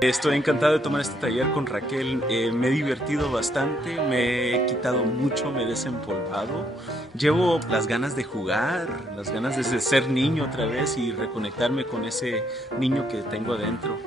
Estoy encantado de tomar este taller con Raquel. Eh, me he divertido bastante, me he quitado mucho, me he desempolvado. Llevo las ganas de jugar, las ganas de ser niño otra vez y reconectarme con ese niño que tengo adentro.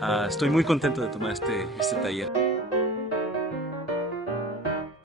Ah, estoy muy contento de tomar este, este taller.